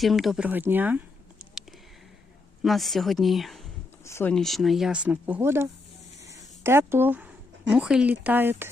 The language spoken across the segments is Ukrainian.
Всім доброго дня. У нас сьогодні сонячна ясна погода, тепло, мухи літають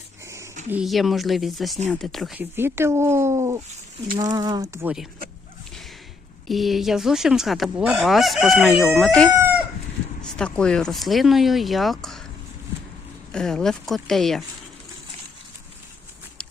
і є можливість засняти трохи відео на дворі. І я зовсім згада вас познайомити з такою рослиною, як е, левкотея.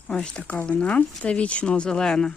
Ось така вона. Це вічно зелена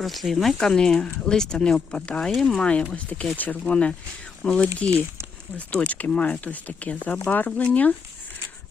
рослина, яка не, листя не опадає, має ось таке червоне, молоді листочки мають ось таке забарвлення.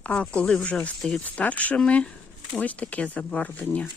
А коли вже стають старшими, ось таке забарвлення.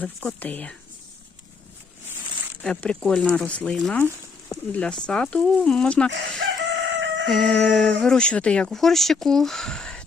Левкотея. Е, Прикольна рослина для саду. Можна е, вирощувати як в горщику,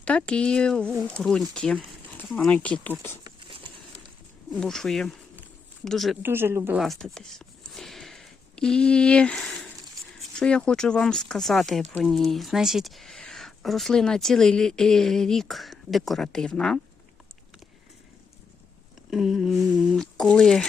так і у ґрунті. Вона які тут бушує. Дуже, дуже любить ластитись. І що я хочу вам сказати по ній? Значить, рослина цілий е, рік декоративна. Коли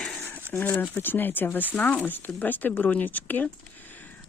е, почнеться весна, ось тут, бачите, бронючки,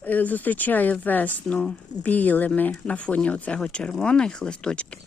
е, зустрічає весну білими на фоні оцього червоних листочків,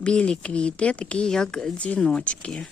білі квіти, такі як дзвіночки.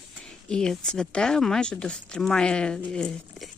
І цвете майже до, тримає е,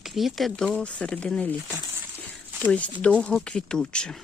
квіти до середини літа. Тобто довго квітуче.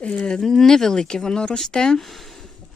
Е, Невелике воно росте,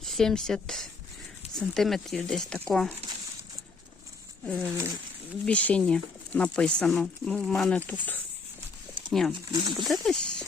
70 сантиметрів десь тако е, більше ні написано. Ну, в мене тут ні, буде десь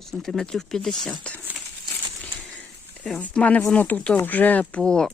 сантиметрів 50. Е, В мене воно тут вже по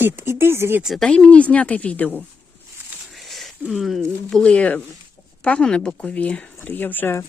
Кіт, іди звідси, дай мені зняти відео. Були пагони бокові, то я вже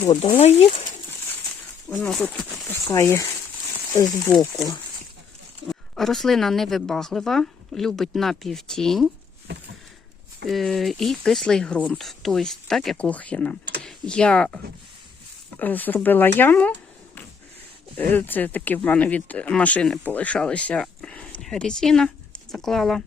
продала їх. Воно тут пускає збоку. Рослина невибаглива, любить напівтінь е, і кислий ґрунт, тобто так як охіна. Я е, зробила яму. Е, Це такі в мене від машини полишалися резина, заклала.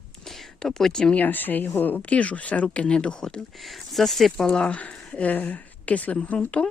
То потім я ще його обріжу, все руки не доходили. Засипала е, кислим ґрунтом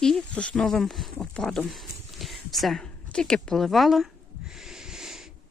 і сосновим опадом. Все, тільки поливала.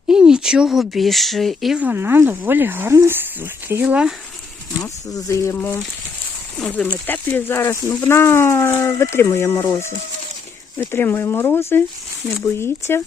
І нічого більше. І вона доволі гарно зустріла нас зиму. Зими теплі зараз. Ну, вона витримує морози. Витримує морози, не боїться.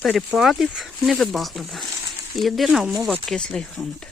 Перепадів невибаглива. Єдина умова кислий ґрунт.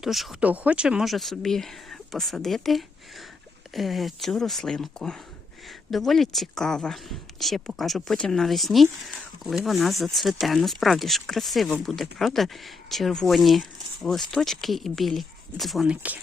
Тож, хто хоче, може собі посадити е, цю рослинку. Доволі цікава. Ще покажу потім навесні, коли вона зацвете. Ну, справді ж красиво буде, правда? Червоні листочки і білі дзвоники.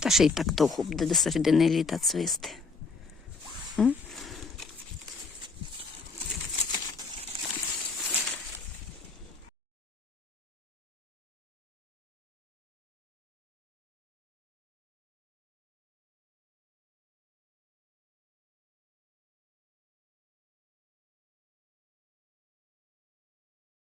Та ще й так довго буде до середини літа цвисти. Hmm?